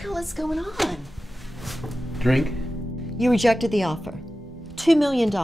hell is going on? Drink? You rejected the offer. $2 million.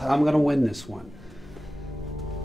I'm gonna win this one.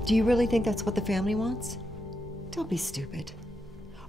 Do you really think that's what the family wants? Don't be stupid.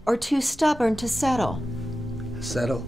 Or too stubborn to settle. Settle?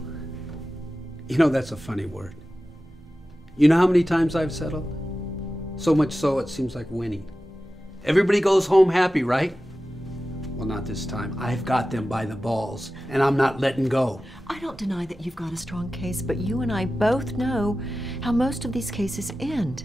You know, that's a funny word. You know how many times I've settled? So much so it seems like winning. Everybody goes home happy, right? Well, not this time. I've got them by the balls, and I'm not letting go. I don't deny that you've got a strong case, but you and I both know how most of these cases end.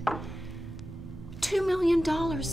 $2 million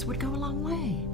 would go a long way.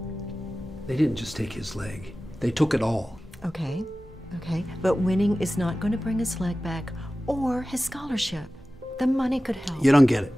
They didn't just take his leg, they took it all. Okay, okay, but winning is not going to bring his leg back or his scholarship. The money could help. You don't get it.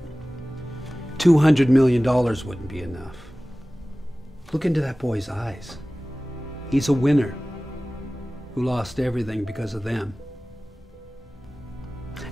$200 million wouldn't be enough. Look into that boy's eyes. He's a winner who lost everything because of them.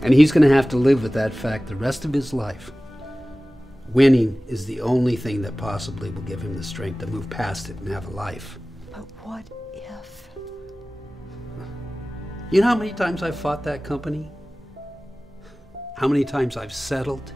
And he's going to have to live with that fact the rest of his life. Winning is the only thing that possibly will give him the strength to move past it and have a life. But what if? You know how many times I've fought that company? How many times I've settled?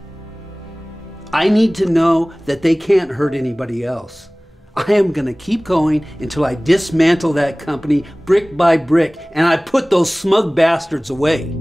I need to know that they can't hurt anybody else. I am going to keep going until I dismantle that company brick by brick and I put those smug bastards away.